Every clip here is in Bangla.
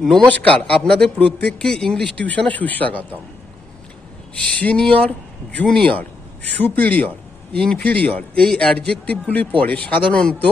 নমস্কার, আপনাদের প্রত্যেককে ইংলিশ টিউশনে সুস্বাগতম। সিনিয়র, জুনিয়র, সুপিরিয়র, ইনফিরিয়র এই অ্যাডজেক্টিভগুলির পরে সাধারণত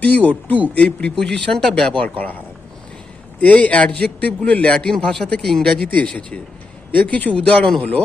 টি ও টু এই প্রিপোজিশনটা ব্যবহার করা হয়। এই অ্যাডজেক্টিভগুলি ল্যাটিন ভাষা থেকে ইংরাজিতে এসেছে। এর কিছু উদাহরণ হলো,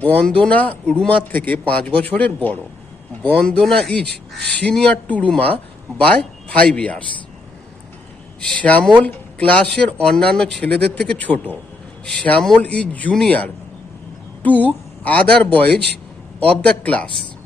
বন্দনা রুমার থেকে পাঁচ বছরের বড়। Bandana is senior to Ruma by five years. Shyamal ক্লাসের অন্যান্য ছেলেদের থেকে ছোট। Shyamal is junior. To other boys of the class.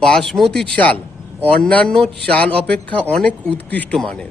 Basmati চাল। অন্যান্য চাল অপেক্ষা অনেক উৎকৃষ্ট মানের।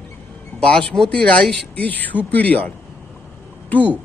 Basmati rice is superior. To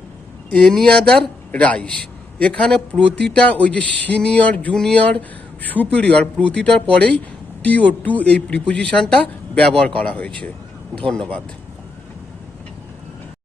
any other rice. এখানে প্রতিটা ওই যে সিনিয়র, জুনিয়র, সুপিরিয়র প্রতিটার পরেই টি ও টু এই প্রিপোজিশনটা ব্যবহার করা হয়েছে। ধন্যবাদ।